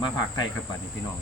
มาผักไก่ครับปัดนี่พี่น้อง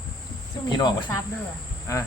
ช่วงพี่น้อง ซับเด้ออะ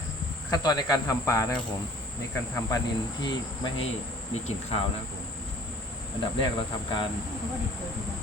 ขั้นตอนในการทำปลานะครับผม ในการทำปลานิลที่ไม่ให้มีกลิ่นคาวนะครับผม อันดับแรกเราทำการ เขาก็ได้เปิดอยู่นะ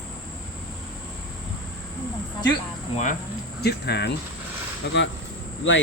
มันต้องซับจึ๊กปลาหัว จึกหาง แล้วก็ไล่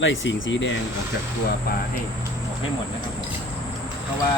ไล่สิ่งสีแดงออกจากตัวปลาให้ออกให้หมดนะครับผม เพราะว่า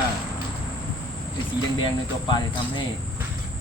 ไอ้สีแดงๆในตัวปลาจะทำให้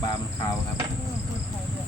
ปลามันคาวครับพูดไทยด้วย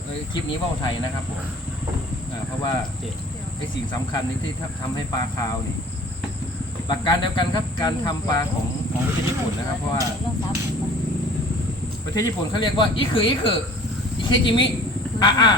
เอ้ย คลิปนี้เว่าไทยนะครับผมอ่าเพราะว่าไอสิ่งสำคัญที่ทำทำให้ปลาคาวนี่หลักการเดียวกันครับการทำปลาของของประเทศญี่ปุ่นนะครับ เพราะว่าลองซับให้ก่อนประเทศญี่ปุ่นเขาเรียกว่าอิคืออิคืออิเคจิมิอะอะ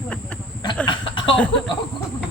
พูดเลยก่อนเอาเอา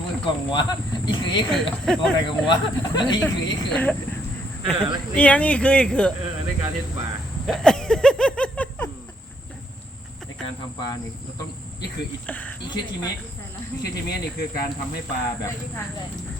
มือกล่องหัวอิคืออิคือตัวอะไรกับหัวอิคืออิคือเออนี่ยังนี่คืออีกคือเออในการเทศปลาอืมใน การทำปลานี่เราต้องอิคืออิเคจิมิอิเคจิมินี่คือการทำให้ปลาแบบ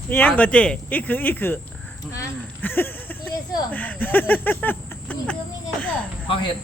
นี่ยังก็เจ๊อีกคืออีกคือ อืมนี่ได้เสื่องมันแล้วเลยนี่คือไม่ได้เสื่องเพราะเห็ด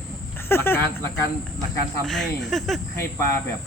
หลักการหลักการหลักการทำให้ให้ปลาแบบ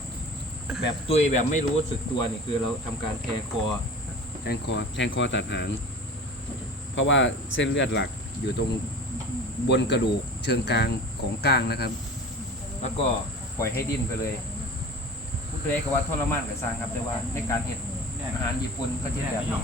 แบบตุยแบบไม่รู้สึกตัวนี่คือเราทำการแทงคอ แทงคอแทงคอตัดหาง เพราะว่าเส้นเลือดหลักอยู่ตรงบนกระดูกเชิงกลางของก้างนะครับ แล้วก็ ปล่อยให้ดิ้นไปเลยพูดเลยกับว่าทรมานกับสร้างครับแต่ว่าในการเห็ดอาหารญี่ปุ่นเขาจะแบบนี้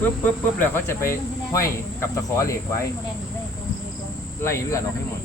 ปุ๊บปุ๊บปุ๊บแล้วเขาจะไปห้อยกับตะขอเหล็กไว้แลนหนีเลยตรงนี้ตรงไล่เลือดออกให้หมด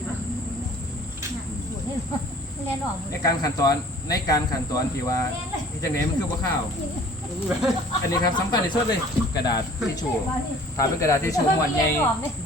พูดให้แลนออกหมดในการขั้นตอนในการขั้นตอนที่ว่าที่จังไหนมันคือว่าข้าว อันนี้ครับสำคัญที่สุดเลยกระดาษทิชชู่ถ้าเป็นกระดาษทิชชู่ม้วนใหญ่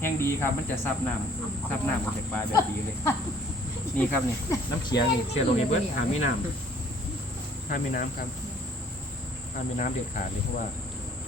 แห้งดีครับ มันจะซับน้ำซับน้ำออกจากปลาแบบดีเลย นี่ครับนี่น้ำเขียงนี่เสียลงในเบิร์ดหาไม่น้ำหาไม่น้ำครับหาไม่น้ำเด็ดขาดเลยเพราะว่า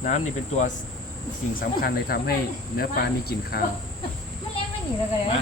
น้ำนี่เป็นตัวสิ่งสำคัญเลยทำให้เนื้อปลามีกลิ่นคาวมันแลนไม่หนีแล้วกันเลยแล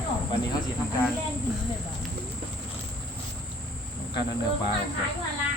นออกวันนี้เขาสีทำการแลนหนีเลยแบบการเอาเนื้อปลาออกจาก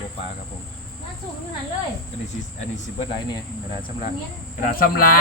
ตัวปลาครับผมน่าสูงอยู่หันเลยอันนี้สิอันนี้สิเบิร์ดไลท์เนี่ยกระดาษชำระเงี้ยกระดาษชำระ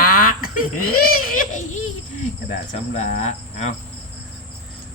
กระดาษชำระเอา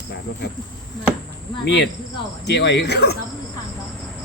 บาดรถครับ มีดเจ๊อ้อยคือเก่า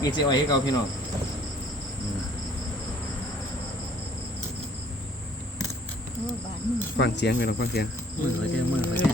มีเจ๊อ้อยให้เขาพี่น้องอืมฟังเสียงพี่น้องฟังเสียงมือคอยเด้อมือคอยเด้อ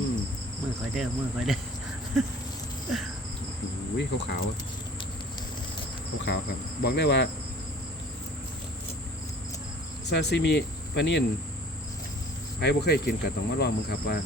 อืมมือคอยเด้อมือคอยเด้อโอ้ยขาวขาวขาวขาวๆครับ บอกได้ว่าซาซิมิปลานิ่นใค รบ่เคยกินก็ต้องมาลองมึงครับว่า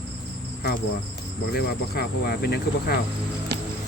ข้าวบ่บอกได้ว่าบ่ข้าวเพราะว่าเป็นหยังคือบ่ข้าว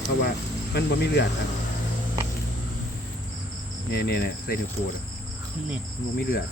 เพราะว่ามันบ่มีเลือดครับเนี่ยเนี่ยเนี่ยใส่ถึงโคตรนี่มันบ่มีเลือด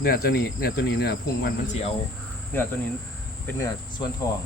เนื้อตัวนี้เนื้อตัวนี้เนื้อพุงมันมันสิเอาเนื้อตัวนี้เป็นเนื้อส่วนทอง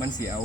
มันสิเอา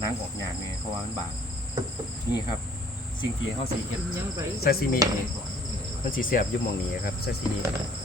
หนังออกหยางไงเพราะว่ามันบางนี่ครับ สิ่งที่เฮาสิเฮ็ดซาซิมินี่มันสิแซ่บอยู่หม่องนี้ครับซาซิมิ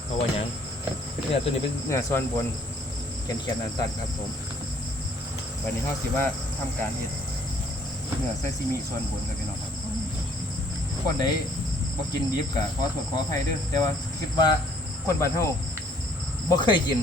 เพราะว่าหยัง เนื้อตัวนี้เป็นเนื้อส่วนบนแกนๆอันตันครับผมวันนี้เฮาสิว่าทำการเฮ็ดเนื้อซซิมิส่วนบนกันพี่น้องครับคนใดบ่กินดิบก็ขอโทษขออภัยด้อแต่ว่าคิดว่าคนบ้านเฮาบ่เคยกิน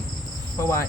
เพราะว่า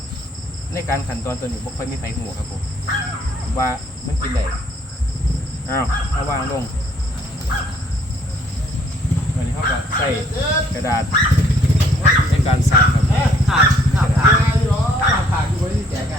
ในการขั้นตอนตัวนี้บ่ค่อยมีใครฮู้ครับผมว่ามันกินได้อ้าวเอาวางลงวันนี้เฮาก็ใส่กระดาษ การซักครับขาดขาดขาดอยู่บ่ได้แจกไง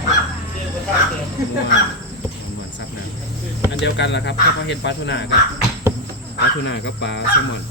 เหมือนซักน้ำอันเดียวกันละครับก็พอเห็นปลาทูน่าครับปลาทูน่ากับปลาแซลมอน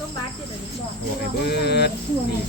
ต้องบาสที่แบบนี้ก่อนบอกไอ้เบิร์ดนี่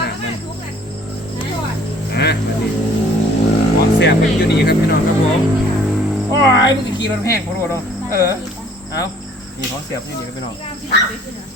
หนักมันอะอันนี้ของเสียบมันอยู่นี่ครับพี่น้องครับผมโอ้ยมึงจะขี่รถแห้งพอรู้เนาะเออเอานี่ของเสียบนี่นี่ครับพี่น้องอืม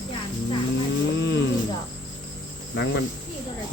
หนังมัน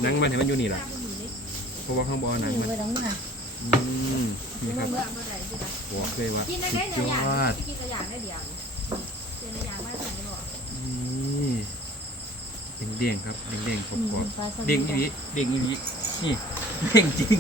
หนังมันเห็นมันอยู่นี่แหละเพราะว่าข้างบนหนังมันไปตรงนี้นะอืมนี่ครับบอกเลยว่ากินได้สุได้ดหนึ่งยอย่างอดกินตัวอย่างได้เดียวกินตัวอย่างไม่ใส่ไม่บอกนี่เด้งๆครับเด้งๆกรอบๆเด้งอีหลีเด้งอีหลีนี่เด้งจริง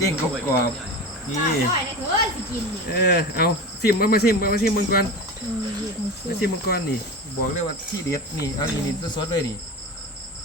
เด้งๆกรอบๆนี่ต่อยในเถอะสิกินนี่เออเอาซิมมามาซิมมาซิมมังกรอืมอยู่ตรงเสื้มาอซิมมังกรนี่บอกเลยว่าที่เด็ดนี่เอานี่นี่สดๆเลยนี่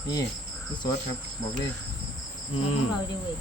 นี่ สดๆครับ บอกเลยอืขอมงเราดีเว้ย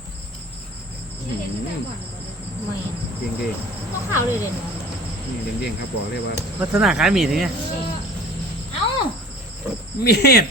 นเห็นแต่ก่อนเลยไม่เด้งเด้งต้องข่าวเลยเด่นๆนี่เด้งเด้งๆครับบอกเลยว่าพัฒนาขายมีดอย่างเงี้ยเอ้ามีด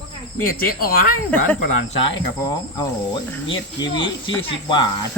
บ่กล้ามีดเจ๊อ้อยบ้านประหลานซ้ายครับผมโอ้โหมีดกีวีสี่สิบบาท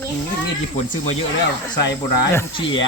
อืมมีดญี่ปุ่นซื้อมาเยอะแล้วใส่โบราณต้องเสีย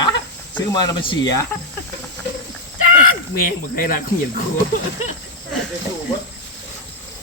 ซื้อมาแล้วมันเสียจ้าแม่งบอกให้รักเหยียนครัว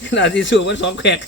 ขนาดที่สูบมันสองแขก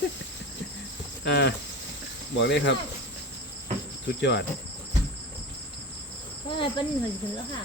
อ่าบอกเลยครับ สุดยอด ว่าไงเป็นเหมือนถึงแล้วค่ะ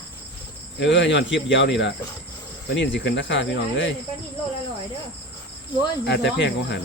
เออย้อนคลิปยาวนี่ล่ะวันนี้สิขึ้นราคาพี่น้องเอ้ยปลานิลโลละร้อยเด้อโว้ยอาจจะแพงกว่าหัน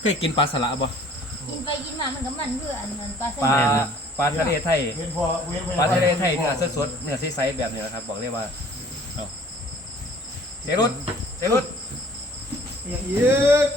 เคยกินปลาสละบ่กินไปกินมามันก็มันเพื่ออันเหมือนปลาสปลาลิดปลาทะเลไทย เวียนพอเวียนเวียนปลาทะเลไทยเนื้อสดๆเนื้อใสๆแบบนี้นะครับ บอกเลยว่า เอาเสรุดเสรุดอย่างอีก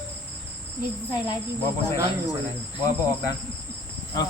นี่ใส่หลายทีบ่บ่ใส่ดังอยู่ใส่บ่บ่ออกดังเอา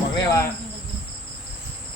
บอกเลยว่า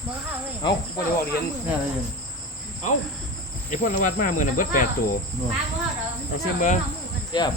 บ่เข้าเว้ยเอาบ่ได้บอกเรียนเนี่ยอะไรอย่างเอาไอ้พวกละวัดมามื้อน่ะเบิดแปดตัวปลาบ่เข้าดอกเอาเสียมเบิ่งเทียบ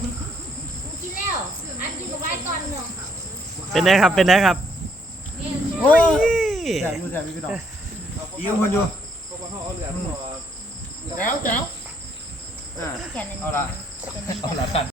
กินแล้ว อันกินกับไว้ก่อนเนาะเป็นไงครับเป็นไงครับนี่โอ้ยโอ้ยแสบอยู่แสบอยู่พี่น้องอีกคนอยู่เพราะว่าเขาเอาเหลือแจ๋วแจ๋วอ่าแค่นั้นเอา ละเอาละกัน